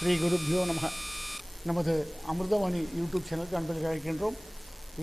ஸ்ரீ குருபியோ நமக. நமது அமிர்தவாணி யூடியூப் சேனலுக்கு அன்பளிக்க அழைக்கின்றோம்.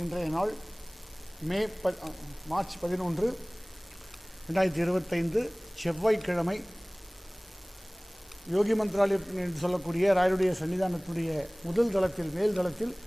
இன்றைய நாள் மே ப மார்ச் பதினொன்று ரெண்டாயிரத்தி இருபத்தைந்து செவ்வாய்க்கிழமை. யோகி மந்திராலயம் என்று சொல்லக்கூடிய ராயருடைய சன்னிதானத்துடைய முதல் தளத்தில் மேல் தளத்தில்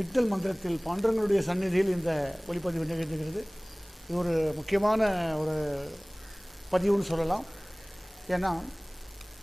விட்டல் மந்திரத்தில் பாண்டவங்களுடைய சந்நிதியில் இந்த ஒளிப்பதிவு நிகழ்ந்துகிறது. இது ஒரு முக்கியமான ஒரு பதிவுன்னு சொல்லலாம். ஏன்னா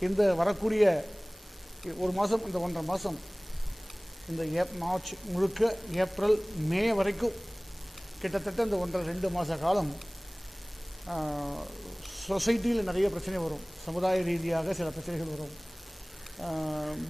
இந்த வரக்கூடிய ஒரு மாதம் இந்த ஒன்றரை மாதம் இந்த ஏப் மார்ச் முழுக்க ஏப்ரல் மே வரைக்கும் கிட்டத்தட்ட இந்த ஒன்றரை ரெண்டு மாத காலம் சொசைட்டியில் நிறைய பிரச்சனை வரும். சமுதாய ரீதியாக சில பிரச்சனைகள் வரும்.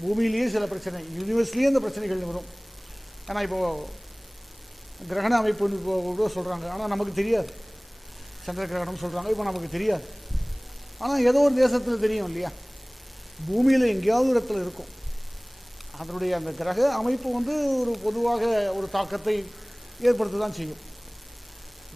பூமியிலேயே சில பிரச்சனை யூனிவர்ஸ்லேயே இந்த பிரச்சனைகள் வரும். ஏன்னா இப்போது கிரகண அமைப்புன்னு இப்போ கூட சொல்கிறாங்க ஆனால் நமக்கு தெரியாது. சந்திர கிரகணம் சொல்கிறாங்க இப்போ நமக்கு தெரியாது. ஆனால் ஏதோ ஒரு தேசத்தில் தெரியும் இல்லையா? பூமியில் எங்கேயாவது இடத்துல இருக்கும். அதனுடைய அந்த கிரக அமைப்பு வந்து ஒரு பொதுவாக ஒரு தாக்கத்தை ஏற்படுத்த தான் செய்யும்.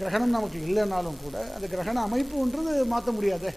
கிரகணம் நமக்கு இல்லைனாலும் கூட அந்த கிரகண அமைப்புன்றது மாற்ற முடியாது.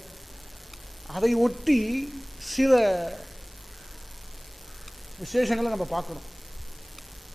அதை ஒட்டி சில விசேஷங்களை நம்ம பார்க்கணும்.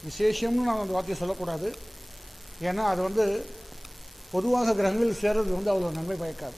விசேஷம்னு நான் அந்த வார்த்தையை சொல்லக்கூடாது. ஏன்னா அது வந்து பொதுவாக கிரகங்கள் சேர்றது வந்து அவ்வளோ நன்மை பயக்காது.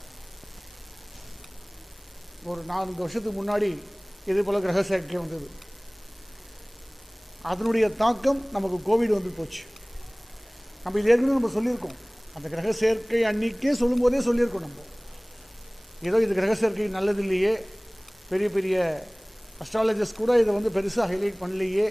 ஒரு நான்கு வருஷத்துக்கு முன்னாடி இதே போல் கிரக சேர்க்கை வந்தது. அதனுடைய தாக்கம் நமக்கு கோவிட் வந்து போச்சு. நம்ம இது ஏற்கனவே நம்ம சொல்லியிருக்கோம். அந்த கிரக சேர்க்கை அன்னைக்கே சொல்லும்போதே சொல்லியிருக்கோம் நம்ம. ஏதோ இது கிரக சேர்க்கை நல்லது இல்லையே பெரிய பெரிய அஸ்ட்ராலஜர்ஸ் கூட இதை வந்து பெருசாக ஹைலைட் பண்ணலையே.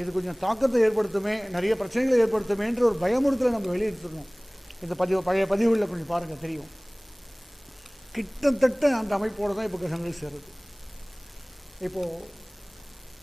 இது கொஞ்சம் தாக்கத்தை ஏற்படுத்துமே நிறைய பிரச்சனைகளை ஏற்படுத்துமேன்ற ஒரு பயமுறுத்தலை நம்ம வெளியிட்டிருந்தோம் இந்த பதிவு பழைய பதிவுகளில் கொஞ்சம் பாருங்கள் தெரியும். கிட்டத்தட்ட அந்த அமைப்போடு தான் இப்போ கிரகங்கள் சேருது. இப்போது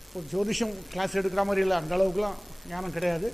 இப்போ ஜோதிஷம் கிளாஸ் எடுக்கிற மாதிரி இல்லை அந்த அளவுக்குலாம் ஞானம் கிடையாது.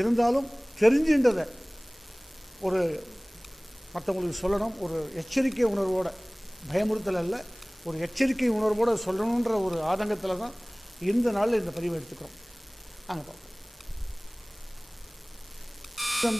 இருந்தாலும் தெரிஞ்சுன்றதை ஒரு மற்றவங்களுக்கு சொல்லணும் ஒரு எச்சரிக்கை உணர்வோட பயமுறுத்தல் அல்ல ஒரு எச்சரிக்கை உணர்வோடு சொல்லணுன்ற ஒரு ஆதங்கத்தில் தான் இந்த நாளில் இந்த பதிவை எடுத்துக்கிறோம். அங்கே பார்ப்போம்.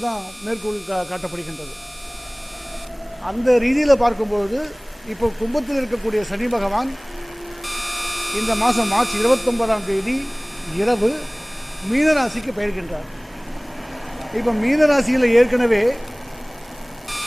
தான் மேற்கோள் கா காட்டப்படுகின்றது. அந்த ரீதியில் பார்க்கும்பொழுது இப்போ கும்பத்தில் இருக்கக்கூடிய சனி பகவான் இந்த மாதம் மார்ச் இருபத்தொன்பதாம் தேதி இரவு மீனராசிக்கு பெயர்கின்றார் இப்போ மீனராசியில் ஏற்கனவே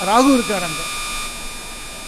ராகு இருக்கார் அங்கே.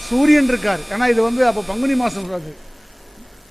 சூரியன் இருக்கார். ஏன்னா இது வந்து அப்போ பங்குனி மாதம் அது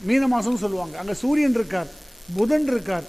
மீன மாதம்னு சொல்லுவாங்க. அங்கே சூரியன் இருக்கார் புதன் இருக்கார்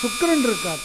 சுக்கரன் இருக்கார்.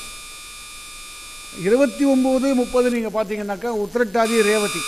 இருபத்தி ஒம்பது முப்பது நீங்கள் பார்த்தீங்கன்னாக்கா உத்திரட்டாதி ரேவதி.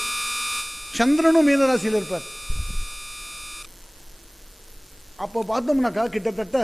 சந்திரனும் மீனராசியில் இருப்பார். அப்போ பார்த்தோம்னாக்கா கிட்டத்தட்ட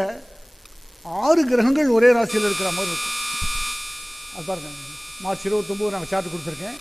ஆறு கிரகங்கள் ஒரே ராசியில் இருக்கிற மாதிரி இருக்கும். அது பாருங்க மார்ச் இருபத்தொம்போது நாங்கள் சார்ட் கொடுத்துருக்கேன்.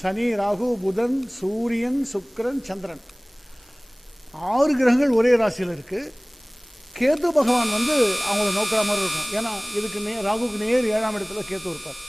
சனி ராகு புதன் சூரியன் சுக்கரன் சந்திரன். ஆறு கிரகங்கள் ஒரே ராசியில் இருக்குது கேது பகவான் வந்து அவங்கள நோக்கிற மாதிரி இருக்கும். ஏன்னா இதுக்கு நே ராகுக்கு நேர் ஏழாம் இடத்துல கேத்து இருப்பார்.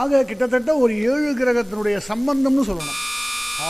ஆக கிட்டத்தட்ட ஒரு ஏழு கிரகத்தினுடைய சம்பந்தம்னு சொல்லணும்.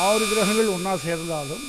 ஆறு கிரகங்கள் ஒன்றா சேர்ந்தாலும்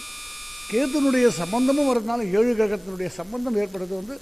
கேத்துனுடைய சம்பந்தமும் வரதுனால ஏழு கிரகத்தினுடைய சம்பந்தம் ஏற்படுறது வந்து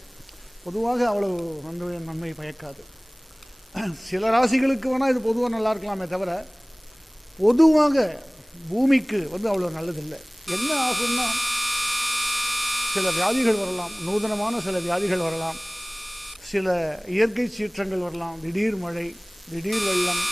பொதுவாக அவ்வளவு நன்மை நன்மை பயக்காது. சில ராசிகளுக்கு வேணால் இது பொதுவாக நல்லா இருக்கலாமே தவிர பொதுவாக பூமிக்கு வந்து அவ்வளோ நல்லதில்லை. என்ன ஆகும்னா சில வியாதிகள் வரலாம் நூதனமான சில வியாதிகள் வரலாம் சில இயற்கை சீற்றங்கள் வரலாம் திடீர் மழை திடீர் வெள்ளம்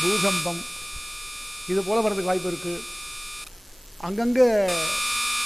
பூகம்பம் இது போல் வர்றதுக்கு வாய்ப்பு இருக்குது அங்கங்கே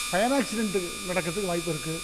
ஃபயர் ஆக்சிடெண்ட்டு நடக்கிறதுக்கு வாய்ப்பு இருக்குது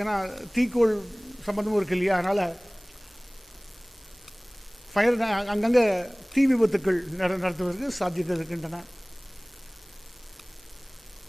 ஏன்னா தீக்கோள் சம்மந்தமும் இருக்குது இல்லையா? அதனால் ஃபயர் அங்கங்கே தீ விபத்துக்கள் நட நடத்துவதற்கு சாத்தியத்தை இருக்கின்றன.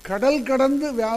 கடல் கடந்து வியா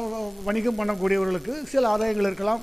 வணிகம் பண்ணக்கூடியவர்களுக்கு சில ஆதாயங்கள் இருக்கலாம்.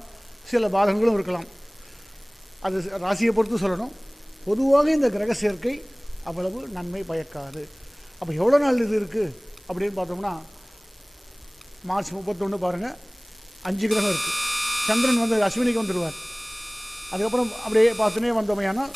சில பாதகங்களும் இருக்கலாம். அது ராசியை பொறுத்து சொல்லணும். பொதுவாக இந்த கிரக சேர்க்கை அவ்வளவு நன்மை பயக்காது. அப்போ எவ்வளோ நாள் இது இருக்குது அப்படின்னு பார்த்தோம்னா மார்ச் முப்பத்தொன்று பாருங்கள் அஞ்சு கிரகம் இருக்குது சந்திரன் வந்து அஸ்வினிக்கு வந்துடுவார். அதுக்கப்புறம் அப்படியே பார்த்துனே வந்தோமையானால்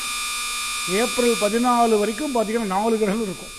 ஏப்ரல் பதினாலு வரைக்கும் பார்த்திங்கன்னா நாலு கிரகம் இருக்கும்.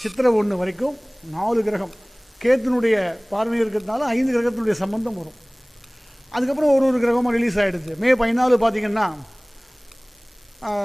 சித்திரை ஒன்று வரைக்கும் நாலு கிரகம். கேத்தினுடைய பார்வை இருக்கிறதுனால ஐந்து கிரகத்தினுடைய சம்பந்தம் வரும். அதுக்கப்புறம் ஒரு ஒரு கிரகமாக ரிலீஸ் ஆகிடுது மே பதினாலு பார்த்திங்கன்னா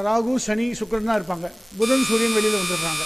ராகு சனி சுக்கரன் தான் இருப்பாங்க. புதன் சூரியன் வெளியில் வந்துடுறாங்க.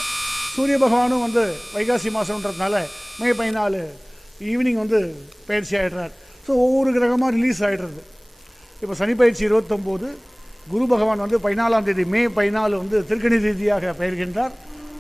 சூரிய பகவானும் வந்து வைகாசி மாதம்ன்றதுனால மே பதினாலு ஈவினிங் வந்து பயிற்சி ஆகிடுறார் ஸோ ஒவ்வொரு கிரகமாக ரிலீஸ் ஆகிடுறது இப்போ சனி பயிற்சி இருபத்தொம்போது குரு பகவான் வந்து பதினாலாம் தேதி மே பதினாலு வந்து திருக்கணி ரீதியாக பயிர்கின்றார்.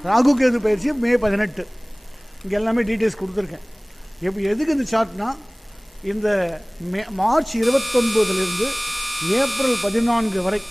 ராகு கேது பயிற்சி மே பதினெட்டு. இங்கே எல்லாமே டீட்டெயில்ஸ் கொடுத்துருக்கேன். இப்போ எதுக்கு இந்த சார்ட்னா இந்த மே மார்ச் இருபத்தொன்பதுலேருந்து ஏப்ரல் பதினான்கு வரை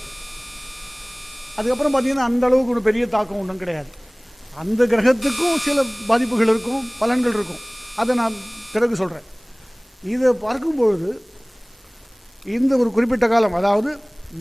அதுக்கப்புறம் பார்த்தீங்கன்னா அந்த அளவுக்கு ஒரு பெரிய தாக்கம் ஒன்றும் கிடையாது. அந்த கிரகத்துக்கும் சில பாதிப்புகள் இருக்கும் பலன்கள் இருக்கும். அதை நான் பிறகு சொல்கிறேன் இதை பார்க்கும்பொழுது இந்த ஒரு குறிப்பிட்ட காலம் அதாவது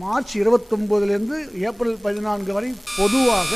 மார்ச் இருபத்தொம்போதுலேருந்து ஏப்ரல் பதினான்கு வரை பொதுவாக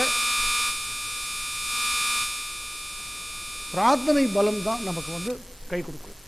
பிரார்த்தனை பலம் தான் நமக்கு வந்து கை கொடுக்கும்.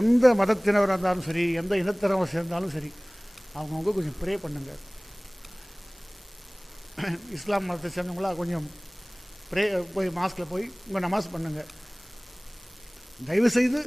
எந்த மதத்தினராக இருந்தாலும் சரி எந்த இனத்தினரை சேர்ந்தாலும் சரி அவங்கவுங்க கொஞ்சம் ப்ரே பண்ணுங்க. இஸ்லாம் மதத்தை சேர்ந்தவங்களா கொஞ்சம் ப்ரே போய் மாஸ்கில் போய் உங்கள் நமாஸ் பண்ணுங்கள் தயவுசெய்து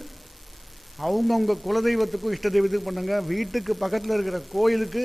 அவங்கவுங்க குலதெய்வத்துக்கும் இஷ்ட தெய்வத்துக்கும் பண்ணுங்க. வீட்டுக்கு பக்கத்தில் இருக்கிற கோயிலுக்கு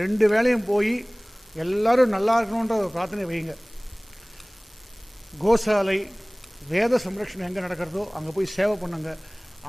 ரெண்டு வேளையும் போய் எல்லாரும் நல்லா இருக்கணுன்ற ஒரு பிரார்த்தனை வைங்க கோசாலை வேத சம்ரக்ஷணம் எங்கே நடக்கிறதோ அங்கே போய் சேவை பண்ணுங்க.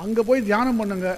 அங்கே போய் தியானம் பண்ணுங்க.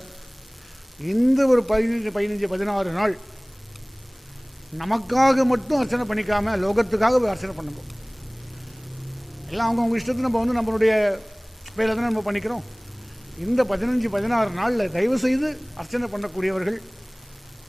இந்த ஒரு பதினஞ்சு பதினஞ்சு பதினாறு நாள் நமக்காக மட்டும் அர்ச்சனை பண்ணிக்காம லோகத்துக்காக போய் அர்ச்சனை பண்ணுவோம் எல்லாம் அவங்கவுங்க இஷ்டத்துக்கு நம்ம வந்து நம்மளுடைய வேலை தானே நம்ம பண்ணிக்கிறோம். இந்த பதினஞ்சு பதினாறு நாளில் தயவு செய்து அர்ச்சனை பண்ணக்கூடியவர்கள்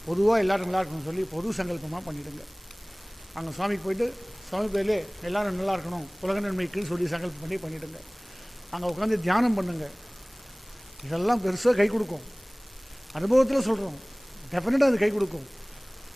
பொதுவாக எல்லாரும் நல்லா இருக்கணும்னு சொல்லி பொது சங்கல்பமாக பண்ணிடுங்க. அங்கே சுவாமிக்கு போயிட்டு சுவாமி பேர்லே எல்லாரும் நல்லா இருக்கணும் உலக நன்மைக்குன்னு சொல்லி சங்கல்பம் பண்ணி பண்ணிவிடுங்க அங்கே உட்காந்து தியானம் பண்ணுங்க. இதெல்லாம் பெருசாக கை கொடுக்கும். அனுபவத்தில் சொல்கிறோம் டெஃபினட்டாக அது கை கொடுக்கும்.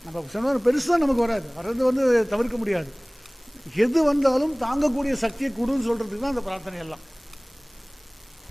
நம்ம சொன்ன பெருசாக நமக்கு வராது. வர்றது வந்து தவிர்க்க முடியாது. எது வந்தாலும் தாங்கக்கூடிய சக்தியை கொடுன்னு சொல்கிறதுக்கு தான் அந்த பிரார்த்தனை எல்லாம்.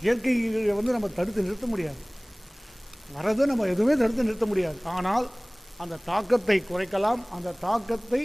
இயற்கை வந்து நம்ம தடுத்து நிறுத்த முடியாது. வரதை நம்ம எதுவுமே தடுத்து நிறுத்த முடியாது. ஆனால் அந்த தாக்கத்தை குறைக்கலாம். அந்த தாக்கத்தை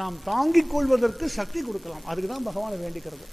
நாம் தாங்கிக் கொள்வதற்கு சக்தி கொடுக்கலாம். அதுக்கு தான் பகவானை வேண்டிக்கிறது.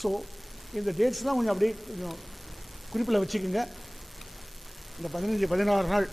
ஸோ இந்த டேட்ஸ்லாம் கொஞ்சம் அப்படியே கொஞ்சம் குறிப்பில் வச்சுக்கோங்க. இந்த பதினஞ்சு பதினாறு நாள்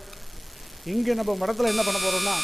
இங்கே நம்ம மடத்தில் என்ன பண்ண போகிறோம்னா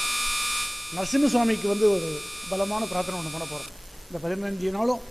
நரசிம்ம சுவாமிக்கு வந்து ஒரு பலமான பிரார்த்தனை ஒன்று பண்ண போகிறோம் இந்த பதினஞ்சு நாளும்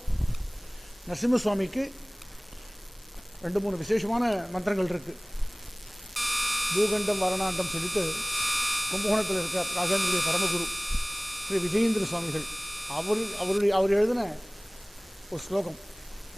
நரசிம்ம சுவாமிக்கு ரெண்டு மூணு விசேஷமான மந்திரங்கள் இருக்குது பூகண்டம் வரணாண்டம் சொல்லிட்டு கும்பகோணத்தில் இருக்க ராஜேந்திரிய பரமகுரு ஸ்ரீ விஜயேந்திர சுவாமிகள் அவர் அவருடைய அவர் எழுதின ஒரு ஸ்லோகம்.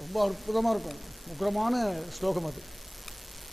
ரொம்ப அற்புதமாக இருக்கும். உக்கரமான ஸ்லோகம் அது.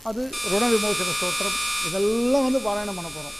அது ருண விமோசன ஸ்தோத்திரம். இதெல்லாம் வந்து பாராயணம் பண்ண போகிறோம்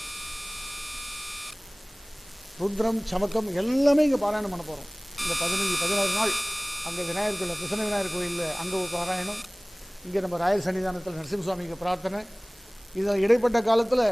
ருத்ரம் சமக்கம் எல்லாமே இங்கே பாராயணம் பண்ண போகிறோம் இந்த பதினஞ்சு பதினாறு நாள் அங்கே விநாயகர் கோயில் கிருஷ்ண விநாயகர் கோயிலில் அங்கே ஒரு பாராயணம். இங்கே நம்ம ராயல் சன்னிதானத்தில் நரசிம்ம சுவாமிக்கு பிரார்த்தனை. இதில் இடைப்பட்ட காலத்தில்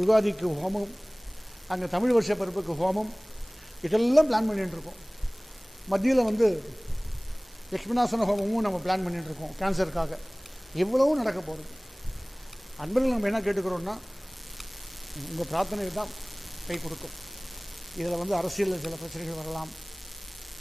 யுகாதிக்கு ஹோமம் அங்கே தமிழ் வருஷ பருப்புக்கு ஹோமம். இதெல்லாம் பிளான் பண்ணிட்டு இருக்கோம். மத்தியில் வந்து லக்ஷ்மிநாசன ஹோமமும் நம்ம பிளான் பண்ணிகிட்டு இருக்கோம் கேன்சருக்காக இவ்வளவும் நடக்க போகிறது அன்பர்கள் நம்ம என்ன கேட்டுக்கிறோன்னா உங்கள் பிரார்த்தனை தான் கை கொடுக்கும். இதில் வந்து அரசியலில் சில பிரச்சனைகள் வரலாம்.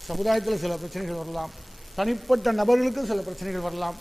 சமுதாயத்தில் சில பிரச்சனைகள் வரலாம். தனிப்பட்ட நபர்களுக்கும் சில பிரச்சனைகள் வரலாம்.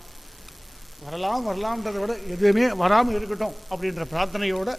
வரலாம் வரலாம்ன்றதை விட எதுவுமே வராமல் இருக்கட்டும் அப்படின்ற பிரார்த்தனையோடு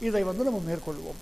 இதை வந்து நம்ம மேற்கொள்வோம்.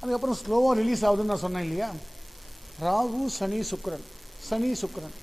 அதுக்கப்புறம் ஸ்லோவாக ரிலீஸ் ஆகுதுன்னு நான் சொன்னேன் இல்லையா? ராகு சனி சுக்கரன். சனி சுக்கரன்.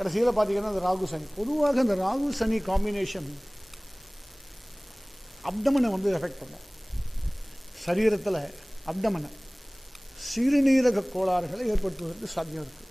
கடைசியில் பார்த்தீங்கன்னா அந்த ராகு சனி. பொதுவாக இந்த ராகு சனி காம்பினேஷன் அப்டமனை வந்து எஃபெக்ட் பண்ணும். சரீரத்தில் அப்டமனை சிறுநீரக கோளாறுகளை ஏற்படுத்துவதற்கு சாத்தியம் இருக்குது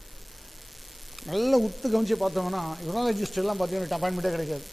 நல்ல உத்து கவனித்து பார்த்தோம்னா யூராலஜிஸ்ட் எல்லாம் பார்த்தீங்கன்னா அப்பாயின்மெண்ட்டே கிடைக்காது.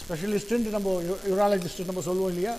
ஸ்பெஷலிஸ்ட்டுன்ட்டு நம்ம யூராலஜிஸ்ட் நம்ம சொல்லுவோம் இல்லையா?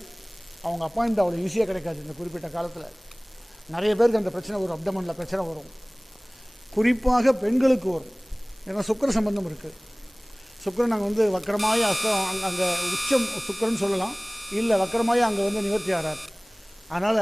அவங்க அப்பாயின்மெண்ட் அவ்வளோ ஈஸியாக கிடைக்காது இந்த குறிப்பிட்ட காலத்தில். நிறைய பேருக்கு அந்த பிரச்சனை வரும் அப்டமனில் பிரச்சனை வரும். குறிப்பாக பெண்களுக்கு வரும். ஏன்னா சுக்கர சம்பந்தம் இருக்குது சுக்கரன் அங்கே வந்து வக்கரமாய அஸ்தம் அங்கே அங்கே உச்சம் சுக்கரன் சொல்லலாம். இல்லை வக்கரமாய அங்கே வந்து நிவர்த்தி ஆகிறார் அதனால்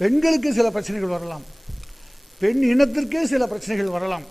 பெண்களுக்கு சில பிரச்சனைகள் வரலாம். பெண் இனத்திற்கே சில பிரச்சனைகள் வரலாம்.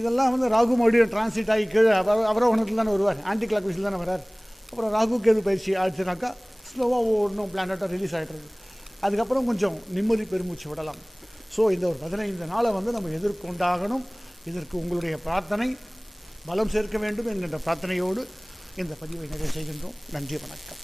இதெல்லாம் வந்து ராகு மறுபடியும் டிரான்சிட் ஆகி கீழே அவர் அவரோகணத்தில் தானே வருவார். ஆன்டி கிளாக் தானே வரார். அப்புறம் ராகு கேது பயிற்சி ஆச்சுனாக்கா ஸ்லோவாக ஒன்றும் பிளானட்டாக ரிலீஸ் ஆகிட்டுருக்கு அதுக்கப்புறம் கொஞ்சம் நிம்மதி பெருமூச்சு விடலாம். ஸோ இந்த ஒரு பதினைந்து நாளை வந்து நம்ம எதிர்கொண்டாகணும். இதற்கு உங்களுடைய பிரார்த்தனை பலம் சேர்க்க வேண்டும் என்கின்ற பிரார்த்தனையோடு இந்த பதிவை நிறைவு செய்கின்றோம். நன்றி வணக்கம்.